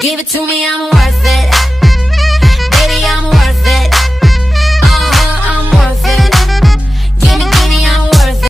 Give it to me, I'm worth it.